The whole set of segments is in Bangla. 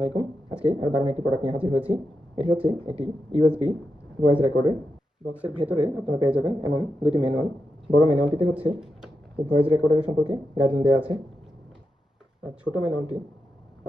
আলাইকুম। আজকে আরও দারুণ একটি প্রোডাক্ট নিয়ে হাজির হয়েছি। এটি হচ্ছে একটি ইউএসবি ভয়েস রেকর্ডার বক্সের ভেতরে আপনারা পেয়ে যাবেন এমন দুটি ম্যানুয়াল বড় ম্যানুয়ালটিতে হচ্ছে ভয়েস রেকর্ডারের সম্পর্কে গাইডলাইন দেওয়া আছে। আর ছোটো ম্যানুয়ালটি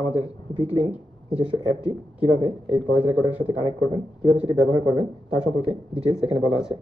আমাদের ভিকলিঙ্ক নিজস্ব অ্যাপটি কীভাবে এই ভয়েস রেকর্ডারের সাথে কানেক্ট করবেন, কীভাবে সেটি ব্যবহার করবেন, তার সম্পর্কে ডিটেলস এখানে বলা আছে।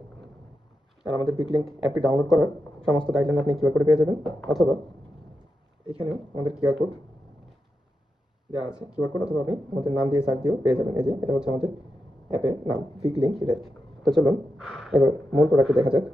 আর আমাদের বিকলিঙ্ক অ্যাপটি ডাউনলোড করার সমস্ত গাইডলাইন আপনি কিউআর কোডে পেয়ে যাবেন। অথবা এখানেও আমাদের কিউআর কোড দেওয়া আছে কিউআর কোড অথবা আপনি আমাদের নাম দিয়ে সার্চ দিয়েও পেয়ে যাবেন। এই যে, এটা হচ্ছে আমাদের অ্যাপের নাম পিক লিঙ্ক রেট তো চলুন, এবার মূল প্রোডাক্টটি দেখা যাক।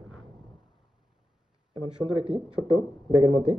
এমন সুন্দর একটি ছোট্ট ব্যাগের মধ্যে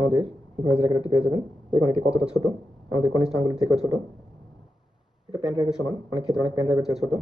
আমাদের ভয়েস রেকর্ডারটি পেয়ে যাবেন। দেখুন এটি কতটা ছোট? আমাদের কনিষ্ঠ আঙ্গুলির থেকেও ছোট। এটা পেন ড্রাইভের সমান, অনেক ক্ষেত্রে অনেক পেন ড্রাইভের চেয়ে ছোট।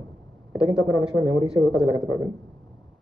এটা কিন্তু আপনারা অনেক সময় মেমোরি হিসেবেও কাজে লাগাতে পারবেন।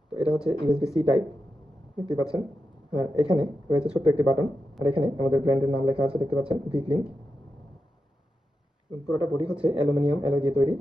তো এটা হচ্ছে ইউএসবি সি টাইপ দেখতে পাচ্ছেন? আর এখানে রয়েছে ছোট্ট একটি বাটন আর এখানে আমাদের ব্র্যান্ডের নাম লেখা আছে, দেখতে পাচ্ছেন? ভিক লিঙ্ক পুরোটা বডি হচ্ছে অ্যালুমিনিয়াম অ্যালয় দিয়ে তৈরি।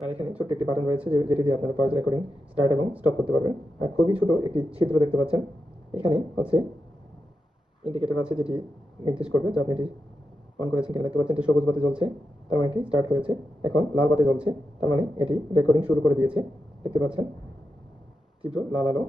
আর এখানে ছোট্ট একটি বাটন রয়েছে যেটি দিয়ে আপনারা ভয়েস রেকর্ডিং স্টার্ট এবং স্টপ করতে পারবেন। আর খুবই ছোট একটি ছিদ্র দেখতে পাচ্ছেন। এখানে হচ্ছে ইন্ডিকেটর আছে যেটি নির্দেশ করবে যে আপনি এটি অন করেছেন কিনা। দেখতে পাচ্ছেন এটি সবুজ বাতি জ্বলছে, তার মানে এটি স্টার্ট হয়েছে। এখন লাল বাতি জ্বলছে, তার মানে এটি রেকর্ডিং শুরু করে দিয়েছে। দেখতে পাচ্ছেন তীব্র লাল আলো।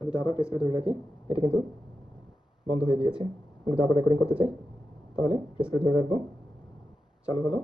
আমি যদি আবার প্রেস করে ধরে রাখি। এটি কিন্তু বন্ধ হয়ে গিয়েছে। আমি যদি আবার রেকর্ডিং করতে চাই। তাহলে প্রেস করে ধরে রাখব। চালু হলো।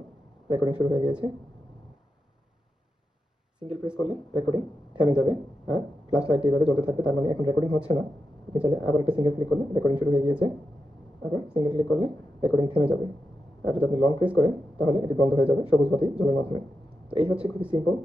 রেকর্ডিং শুরু হয়ে গিয়েছে। সিঙ্গেল প্রেস করলে রেকর্ডিং থেমে যাবে। আর ফ্ল্যাশ লাইট এইভাবে জ্বলতে থাকবে, তার মানে এখন রেকর্ডিং হচ্ছে না। আপনি চাইলে আবার একটা সিঙ্গেল ক্লিক করলে রেকর্ডিং শুরু হয়ে গিয়েছে। আবার সিঙ্গেল ক্লিক করলে রেকর্ডিং থেমে যাবে। আর যদি আপনি লং প্রেস করেন, তাহলে এটি বন্ধ হয়ে যাবে সবুজ বাতি জলের মাধ্যমে। তো এই হচ্ছে খুবই সিম্পল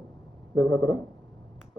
ব্যবহার করা।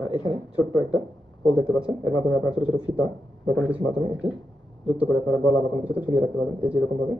আর এখানে ছোট্ট একটা হোল দেখতে পাচ্ছেন। এর মাধ্যমে আপনার ছোটো ছোটো ফিতা বা কোনো কিছুর মাধ্যমে এটি যুক্ত করে আপনারা গলা বা কোনো কিছুতে ঝুলিয়ে রাখতে পারবেন। এই যে এরকমভাবে।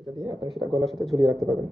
এটা দিয়ে আপনি সেটা গলার সাথে ঝুলিয়ে রাখতে পারবেন।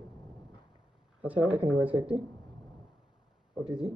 তাছাড়াও এখানে রয়েছে একটি ওটিজি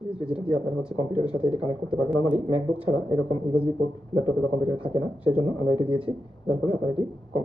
ইউএসবি যেটা দিয়ে আপনারা হচ্ছে কম্পিউটারের সাথে এটি কানেক্ট করতে পারবেন। নর্মালি ম্যাকবুক ছাড়া এরকম ইউএসবি পোর্ট ল্যাপটপে বা কম্পিউটারে থাকে না সেই জন্য আমরা এটি দিয়েছি। যার ফলে আপনারা এটি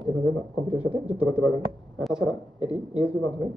এভাবে কম্পিউটারের সাথে যুক্ত করতে পারবেন। তাছাড়া এটি ইউএসবির মাধ্যমে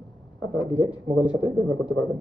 আপনারা ডিরেক্ট মোবাইলের সাথে ব্যবহার করতে পারবেন।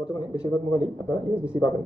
বর্তমানে বেশিরভাগ মোবাইলই আপনারা ইউএসবি সি পাবেন।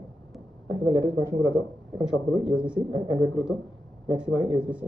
এখন লেটেস্ট ভার্সনগুলো তো এখন সবগুলোই ইউএসবি সি অ্যান্ড্রয়েডগুলো তো ম্যাক্সিমামই ইউএসবি সি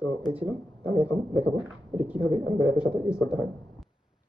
তো এই ছিল। আমি এখন দেখাবো এটি কীভাবে আমাদের অ্যাপের সাথে ইউজ করতে হয়।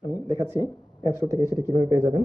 আমি দেখাচ্ছি অ্যাপ স্টোর থেকে সেটি কীভাবে পেয়ে যাবেন।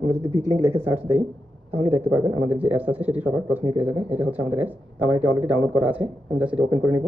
আমরা যদি বিকলিং লিখে সার্চ দিই তাহলে দেখতে পারবেন আমাদের যে অ্যাপস আছে সেটি সবার প্রথমেই পেয়ে যাবেন। এটা হচ্ছে আমাদের অ্যাপস আমার এটি অলরেডি ডাউনলোড করা আছে। আমি জাস্ট এটা ওপেন করে নিব।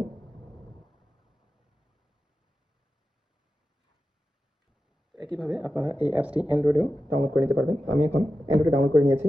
একইভাবে আপনারা এই অ্যাপসটি অ্যান্ড্রয়েডেও ডাউনলোড করে নিতে পারবেন। আমি এখন অ্যান্ড্রয়েডে ডাউনলোড করে নিয়েছি।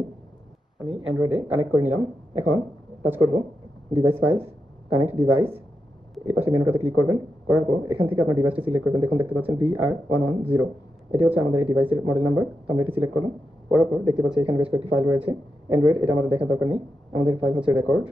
আমি অ্যান্ড্রয়েডে কানেক্ট করে নিলাম। এখন টাচ করব। ডিভাইস ফাইলস কানেক্ট ডিভাইস এই পাশে মেনুটাতে ক্লিক করবেন, করার পর এখান থেকে আপনার ডিভাইসটি সিলেক্ট করবেন। দেখুন, দেখতে পাচ্ছেন B R one one zero এটি হচ্ছে আমাদের এই ডিভাইসের মডেল নাম্বার আমরা এটি সিলেক্ট করলাম। করার পর দেখতে পাচ্ছি এখানে বেশ কয়েকটি ফাইল রয়েছে। অ্যান্ড্রয়েড এটা আমাদের দেখার দরকার নেই। আমাদের ফাইল হচ্ছে রেকর্ড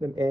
দেন এ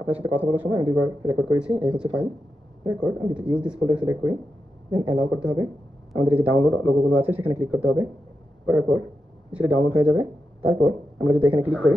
আপনার সাথে কথা বলার সময় আমি দুবার রেকর্ড করেছি এই হচ্ছে ফাইল রেকর্ড আমি যদি ইউজ দিস ফোল্ডার সিলেক্ট করি দেন অ্যালাউ করতে হবে। আমাদের এই যে ডাউনলোড লোগোগুলো আছে, সেখানে ক্লিক করতে হবে। করার পর সেটা ডাউনলোড হয়ে যাবে। তারপর আমরা যদি এখানে ক্লিক করি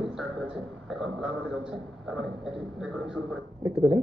দেখতে পেলেন,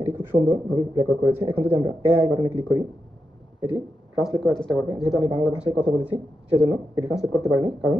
এটি খুব সুন্দরভাবে রেকর্ড করেছে। এখন যদি আমরা এআই বাটনে ক্লিক করি, এটি ট্রান্সলেট করার চেষ্টা করবে। যেহেতু আমি বাংলা ভাষায় কথা বলেছি, সেজন্য এটি ট্রান্সলেট করতে পারিনি, কারণ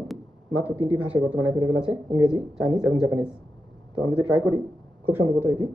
মাত্র তিনটি ভাষায় বর্তমানে অ্যাভেলেবেল আছে, ইংরেজি চাইনিজ এবং জাপানিজ তো আমি যদি ট্রাই করি, খুব সম্ভবত এটি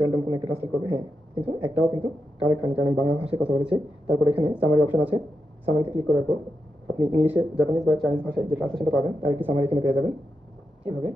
র্যান্ডম কোনো একটা ট্রান্সলেট করবে। হ্যাঁ কিন্তু একটাও কিন্তু কারেক্ট হয়নি কারণ আমি বাংলা ভাষায় কথা বলেছি। তারপর এখানে সামারি অপশন আছে। সামারিতে ক্লিক করার পর আপনি ইংলিশে জাপানিজ বা চাইনিজ ভাষায় যে ট্রান্সলেশনটা পাবেন, তার একটি সামারি এখানে পেয়ে যাবেন। এভাবে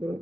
ধরুন,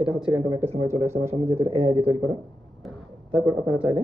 এটা হচ্ছে র্যান্ডম একটা সামারি চলে আসছে আমার সামনে, যেহেতু এআই দিয়ে তৈরি করা। তারপর আপনারা চাইলে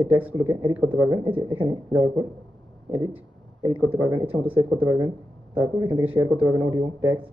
এই টেক্সটগুলোকে এডিট করতে পারবেন। এই যে এখানে যাওয়ার পর এডিট এডিট করতে পারবেন, ইচ্ছা মতো সেভ করতে পারবেন। তারপর এখান থেকে শেয়ার করতে পারবেন অডিও টেক্সট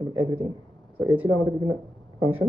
এবং এভরিথিং তো এই ছিল আমাদের বিভিন্ন ফাংশন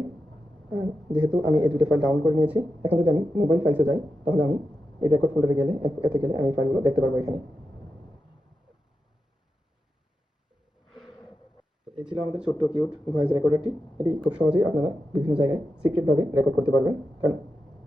যেহেতু আমি এই দুটো ফাইল ডাউনলোড করে নিয়েছি, এখন যদি আমি মোবাইল ফাইলসে যাই, তাহলে আমি এই রেকর্ড ফোল্ডারে গেলে, এতে গেলে আমি ফাইলগুলো দেখতে পারব এখানে। এই ছিল আমাদের ছোট্ট কিউট ভয়েস রেকর্ডারটি এটি খুব সহজেই আপনারা বিভিন্ন জায়গায় সিক্রেটভাবে রেকর্ড করতে পারবেন। কারণ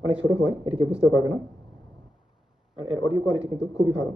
অনেক ছোটো হয়, এটিকে বুঝতেও পারবে না। আর এর অডিও কোয়ালিটি কিন্তু খুবই ভালো।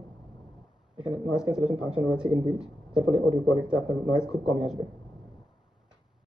এখানে নয়েজ ক্যান্সেলেশন ফাংশন রয়েছে ইনবিল্ট যার ফলে অডিও কোয়ালিটিতে আপনার নয়েজ খুব কমই আসবে।